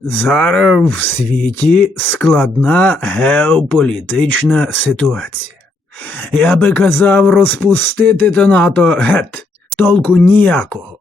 Зараз в світі складна геополітична ситуація. Я би казав розпустити то НАТО гет, толку ніякого.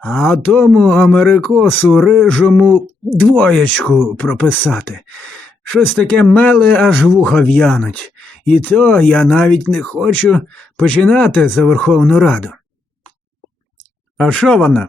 А тому Америкосу рижому двоєчку прописати. Щось таке меле аж вуха в'януть. І то я навіть не хочу починати за Верховну Раду. А що вона?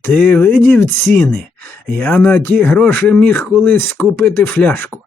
Ти видів ціни? Я на ті гроші міг колись купити фляжку.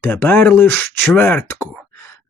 Тепер лиш чвертку.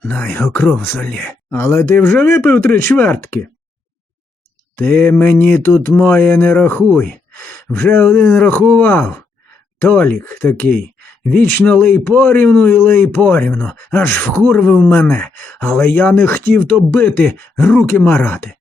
На його кров залє. Але ти вже випив три чвертки. Ти мені тут моє не рахуй. Вже один рахував. Толік такий. Вічно лей порівну і лей порівну, аж вкурвив мене, але я не хотів то бити, руки марати.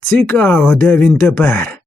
Цікаво, де він тепер.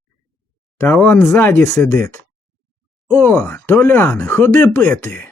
Та он ззаді сидить. О, Толян, ходи пити.